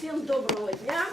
всім доброго дня,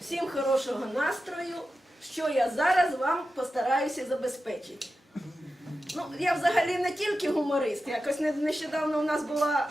всім хорошого настрою, що я зараз вам постараюся забезпечити. Ну, я взагалі не тільки гуморист. Якось нещодавно у нас була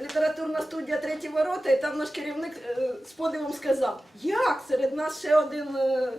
літературна студія Треті ворота, і там наш керівник е, з подивом сказав, як серед нас ще один е,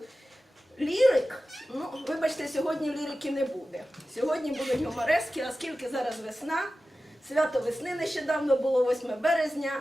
лірик. Ну, вибачте, сьогодні лірики не буде. Сьогодні будуть гуморески, оскільки зараз весна, свято весни нещодавно було 8 березня.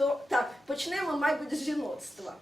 То так, почнемо, мабуть, з жіноцтва.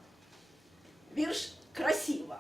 Вірш красива.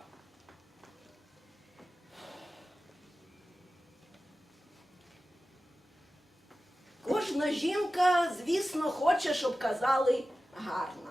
Кожна жінка, звісно, хоче, щоб казали гарна.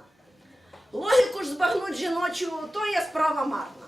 Логіку ж збагнуть жіночу, то є справа марна.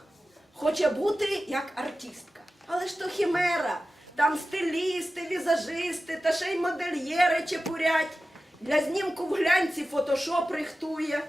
Хоче бути як артистка. Але ж то хімера, там стилісти, візажисти та ще й модельєри чепурять. Для знімку в глянці фотошоп рихтує.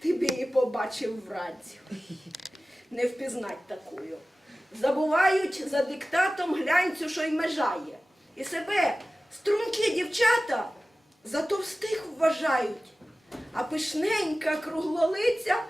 Ти б її побачив вранці. Не впізнать такую. Забувають за диктатом глянцю, що й межає. І себе стрункі дівчата за товстих вважають. А пишненька круглолиця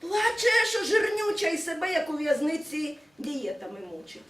плаче, що жирнюча і себе, як у в'язниці, дієтами мучить.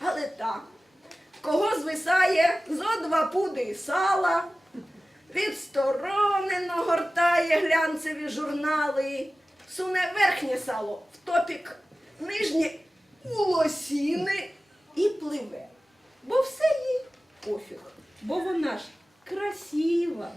Але так, кого звисає зо два пуди сала, відсторонено гортає глянцеві журнали, суне верхнє сало в топік, нижнє у лосіни і пливе. Бо все їй пофіг, бо вона ж красива.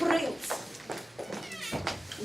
Принц.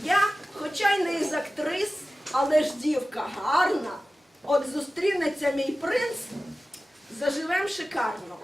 Я, хоча й не із актрис, але ж дівка гарна. От зустрінеться мій принц, заживем шикарно.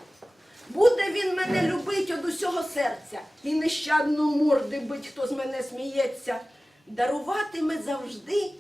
Буде він мене любить од усього серця і нещадно морди бить, хто з мене сміється. Даруватиме завжди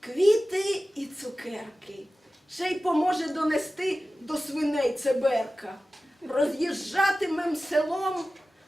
квіти і цукерки. Ще й поможе донести до свиней цеберка. Роз'їжджатимем селом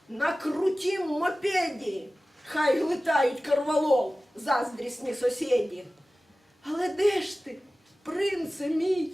на крутім мопеді. Хай глитають карвалол, заздрісні сусіді. Але де ж ти, принце мій?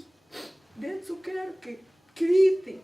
Де цукерки, квіти?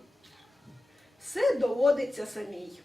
Все доводиться самій,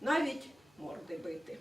навіть морди бити.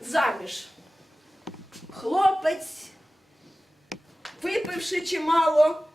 Заміж. Хлопець, випивши чимало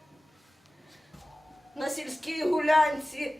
на сільській гулянці,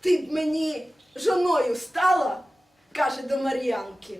ти б мені жоною стала, каже до Мар'янки.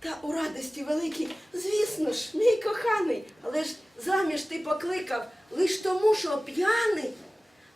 Та у радості великій, звісно ж, мій коханий, але ж заміж ти покликав лиш тому, що п'яний,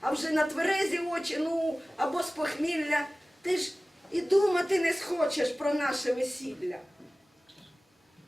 а вже на тверезі очі, ну, або з похмілля, ти ж і думати не схочеш про наше весілля.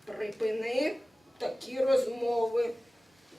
Припини такі розмови.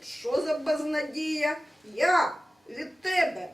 Що за безнадія? Я від тебе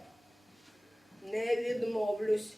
не відмовлюсь,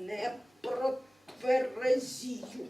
не протверезію.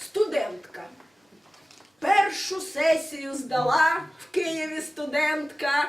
Студентка. Першу сесію здала в Києві студентка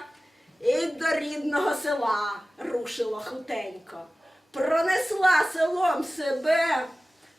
і до рідного села рушила хутенько. Пронесла селом себе,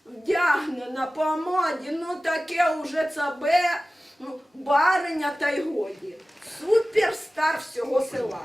вдягнена по моді, ну таке уже цабе, ну, бариня та й годі. Суперстар всього села.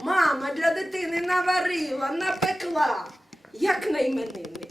Мама для дитини наварила, напекла, як на іменини.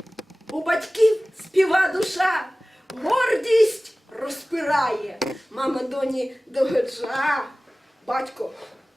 У батьків співа душа, гордість розпирає. Мама доні догоджа, батько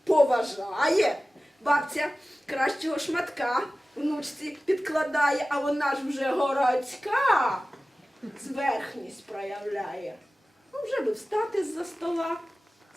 поважає, бабця кращого шматка внучці підкладає, а вона ж вже городська, зверхність проявляє. Ну, вже би встати з-за стола,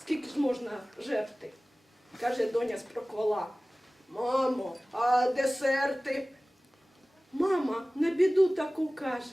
скільки ж можна жерти. Каже доня з прокола. Мамо, а десерти? Мама на біду таку каже.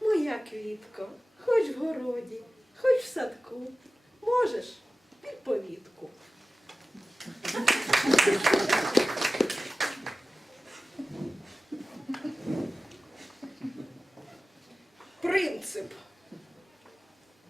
Моя квітко, хоч в городі, хоч в садку, можеш під повітку. Принцип.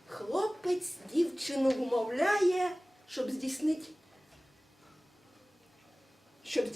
Хлопець дівчину вмовляє, щоб здійснити, щоб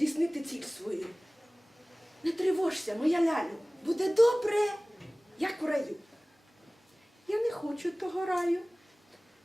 здійснити ціль свою. Не тривожся, моя лялю, буде добре, як у раю. Я не хочу того раю.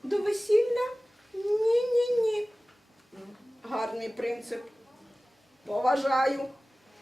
До весілля? Ні, ні, ні. Гарний принцип. Поважаю.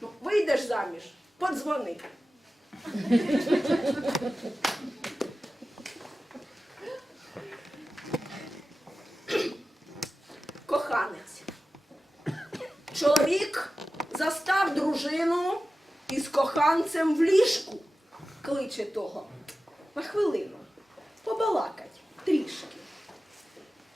Ну, вийдеш заміж, подзвони. Коханець. Чоловік застав дружину із коханцем в ліжку. Кличе того. На хвилину. Побалакать трішки.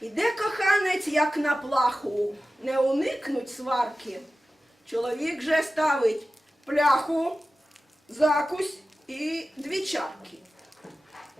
Іде коханець, як на плаху, не уникнуть сварки. Чоловік же ставить пляху, закусь і дві чарки.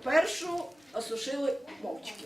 Першу осушили мовчки,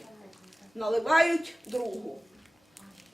наливають другу.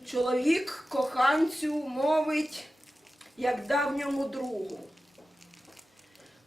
Чоловік коханцю мовить, як давньому другу.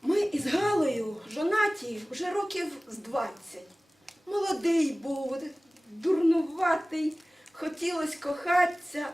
Ми із Галею жонаті вже років з двадцять. Молодий був, дурнуватий, хотілось кохатися.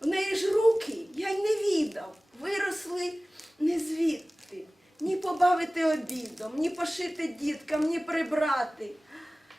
В неї ж руки я й не відав, виросли не звідти. Ні побавити обідом, ні пошити діткам, ні прибрати.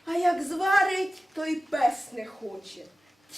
А як зварить, то й пес не хоче.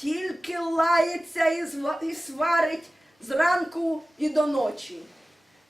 Тільки лається і, зва- і сварить зранку і до ночі.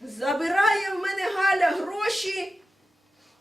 Забирає в мене Галя гроші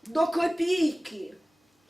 до копійки.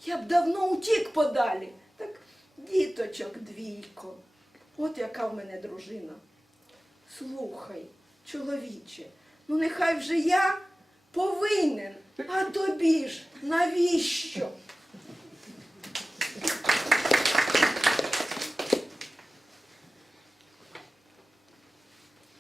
Я б давно утік подалі. Так діточок двійко. От яка в мене дружина. Слухай, чоловіче, ну нехай вже я повинен, а тобі ж навіщо?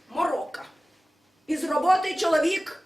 Морока. Із роботи чоловік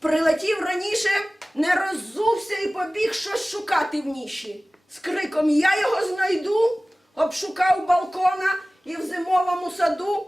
прилетів раніше, не роззувся і побіг щось шукати в ніші. З криком Я його знайду, обшукав балкона і в зимовому саду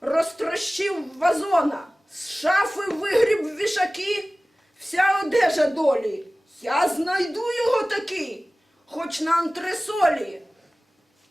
розтрощив вазона, з шафи вигріб вішаки, вся одежа долі. Я знайду його таки, хоч на антресолі.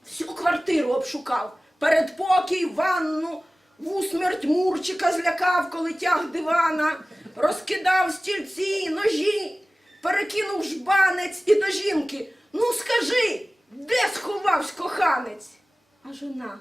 Всю квартиру обшукав, передпокій, ванну, усмерть Мурчика злякав, коли тяг дивана, розкидав стільці, ножі, перекинув жбанець і до жінки. Ну скажи, де сховався коханець? А жона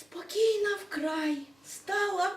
спокійна вкрай, стала,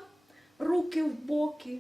руки в боки.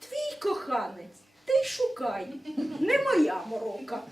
Твій коханець, ти й шукай, не моя морока.